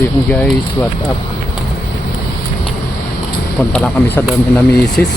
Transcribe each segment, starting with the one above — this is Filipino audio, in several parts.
So guys, what up? Punta lang kami sa dorm na misis.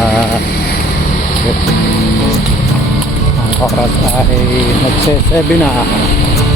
Ah, yun. ang oras ay nagse-7 na.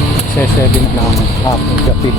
Nagse-7 na ng hapong gabi.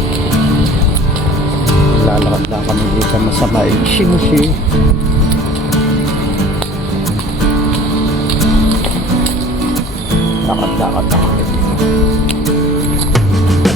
Lalakad lang kami dito sa may Xingxi. Lakad-lakad na kami dito.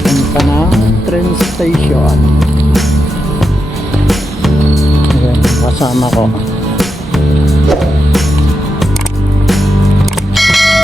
Punta na train station. Ayan, kasama ko.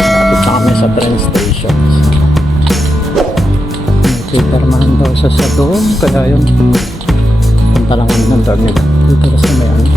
Na kami sa train station. May Peterman daw sa sa doon, kaya yun. Punta lang kami ng dorm nila. Dito kasi may ano.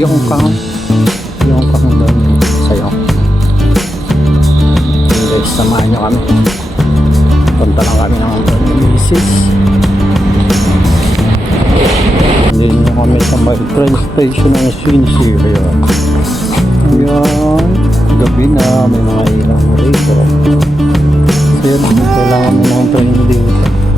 Yung kang, yung kang dorm nila sa'yo. Guys, samahan nyo kami. Punta lang kami ng misis. Hindi nyo kami sa may train station ng Shinsi. Ayan. Ayan. Gabi na. May mga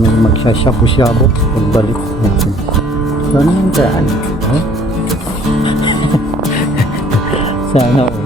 kami. Magsasyabu-syabu. Pagbalik natin. Saan yung daan? Huh? Sana all.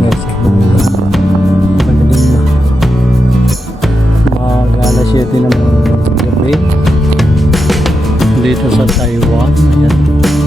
Yes. Magaling na. Mga alas 7 ng gabi. Dito sa Taiwan. Ayan.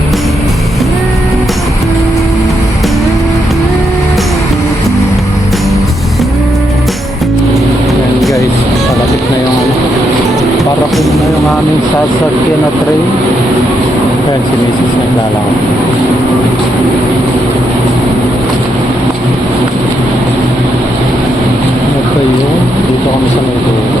Dito kami sa may dulo.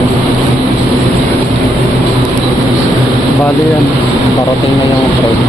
Bali yan. Parating na yung train.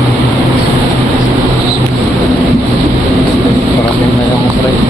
Parating na yung train.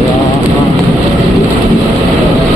Kaya, ah,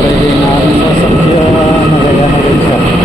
Friday na sa sakyan. Nagaya na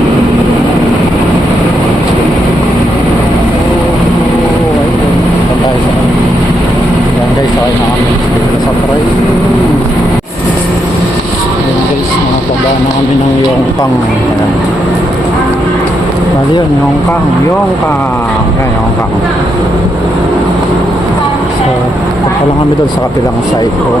doon sa kapilang side ko.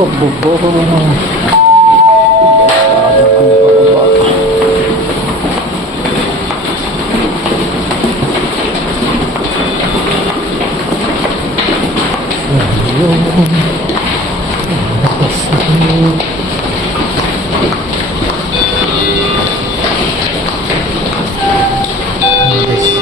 Oh, bubo.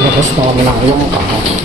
Labas na kami ng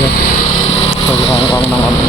Yongkang. Pagkakang ng kami.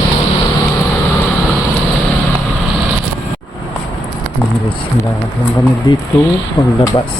Yes, lahat lang kami dito. Paglabas.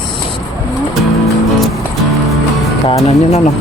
Kanan yun ano?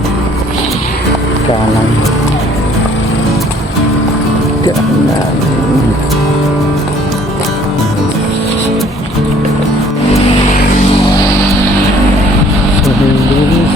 Kanan. Kanan.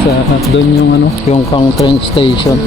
So, doon yung ano, yung Kang train station.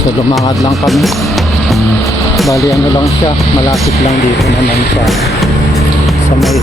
So lumakad lang kami. Bali ano lang siya, malapit lang dito naman sa sa may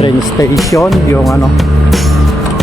train station, yung ano,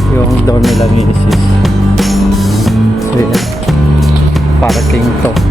yung doon nila misis. So yan, parking to.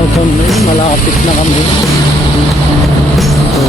Na kami, malapit na kami. So,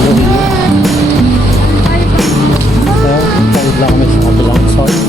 side lang kami sa kabilang side.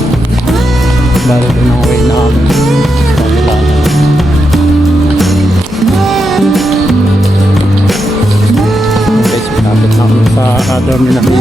Bali din ang way namin. Sa kabila na. Na kami sa other na kami.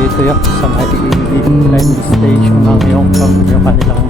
Dito yung sa may line station ng yung, yung kanilang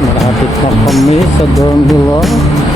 malapit na kami sa Dormula. So,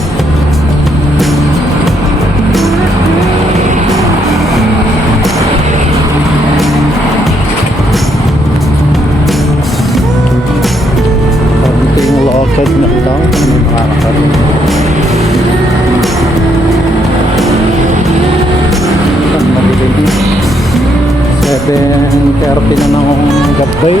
7.30 na ng gabi.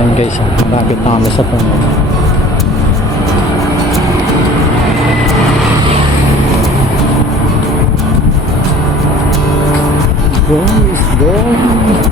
Yan guys, malapit na kami sa puno. Guys, guys.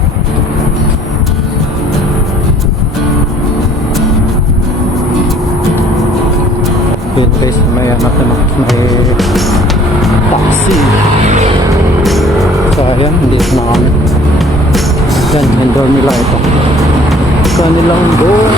Yun guys, may ka na, may taxi. So ayan, dito na kami. Yan, yung door nila ito. Kanilang door.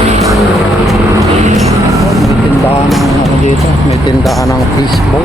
May tindahan ng ano dito, may tindahan ng fishbowl.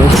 Dito.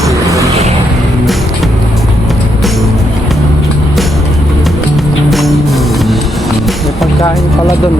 May pagkain pala doon.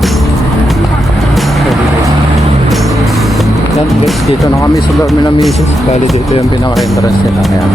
Yan guys, dito na kami sa Garmin Amisos. Bali dito yung pinaka-entrance nila. Ayan.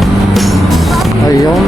Ayun.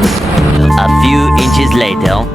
A few inches later.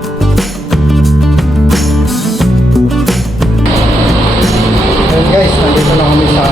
Ayan guys, nandito na kami sa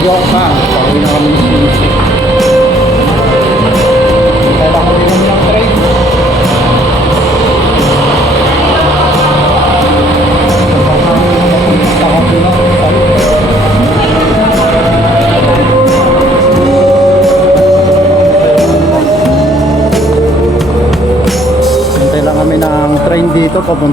York Bank. Pauwi na kami sa York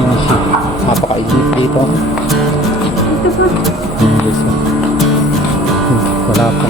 Shinshi. Napakaigip dito. Sir. Hmm, Wala pa.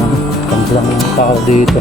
Kami lang ng tao dito.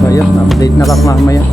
So yun, update na lang mamaya.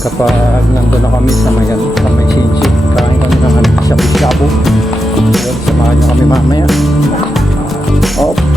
Kapag nandun na kami sa mayan, sa may Shinshi. Kain kami ng ano, shabu-shabu. Yun, samahan nyo kami mamaya. Oh.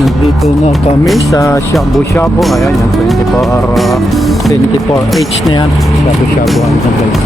Nandito na kami sa Shabu Shabu. Ayan, yung 24, uh, 24H na yan. Shabu Shabu. Ayan guys.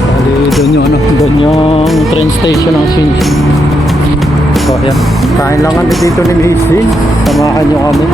Bali, doon yung, ano, doon yung train station ng Shinji. So, ayan. Kain lang kami dito ni Macy. Samahan nyo kami.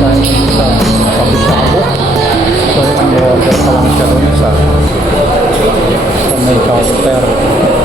Kain sa Shabu Shabu. So, ayan, order pa lang siya doon sa sa may counter.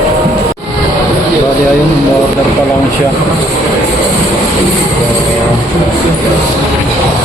Bali ayun, order pa lang siya. So,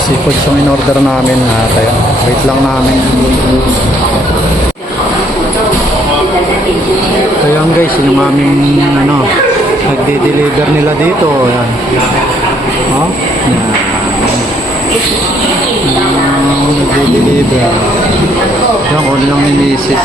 seafood yung in-order namin at ayun, wait lang namin. So yan guys, yun yung aming ano, nagde-deliver nila dito. Yan. Oh, yan. Yan, nagde-deliver. Yan, kulo lang ni Mrs.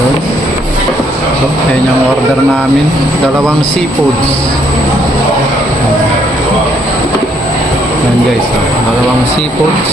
Yun. So, yan yung order namin. Dalawang seafoods. Yan guys, oh. dalawang seafoods.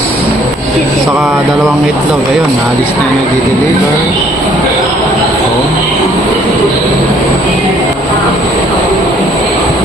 Saka dalawang itlog. Ayun, alis na yung nag-deliver. Oh.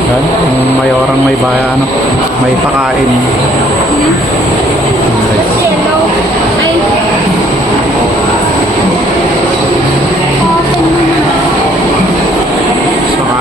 Yan, yung may orang may baya, ano, may pakain.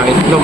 Saka itlog.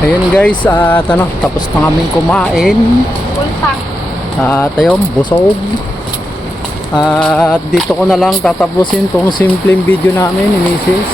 Ayun guys, at ano, tapos na kaming kumain. At ayun, busog. At dito ko na lang tatapusin tong simpleng video namin ni Mrs.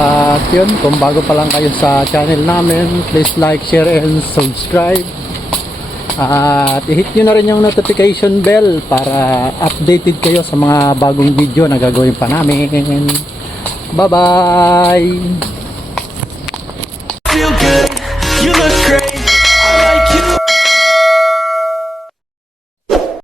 At yun, kung bago pa lang kayo sa channel namin, please like, share, and subscribe. At i-hit nyo na rin yung notification bell para updated kayo sa mga bagong video na gagawin pa namin. Bye-bye!